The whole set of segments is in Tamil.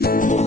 Música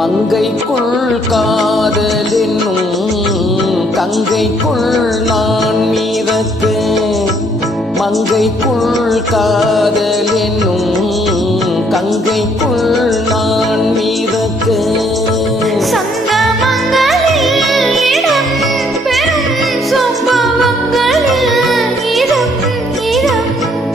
மங்கைக்குள் காதலென்னும் கங்கைக்குள் நான் மீதத்து மங்கைக்குள் காதலென்னும் கங்கைக்குள் நான் மீதத்து.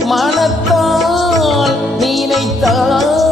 மனத்தால் நினைத்தால்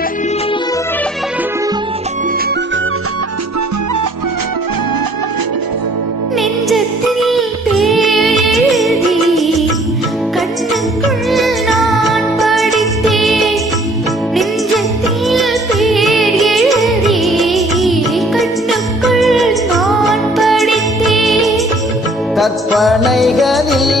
கற்பனைகளில்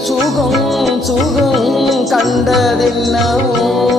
சுகம் சுகம் கண்டதென்னவோ?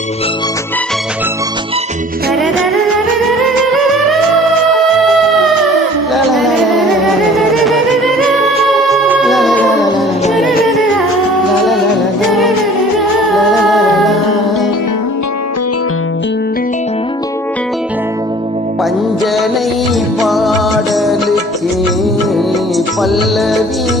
பல்லவி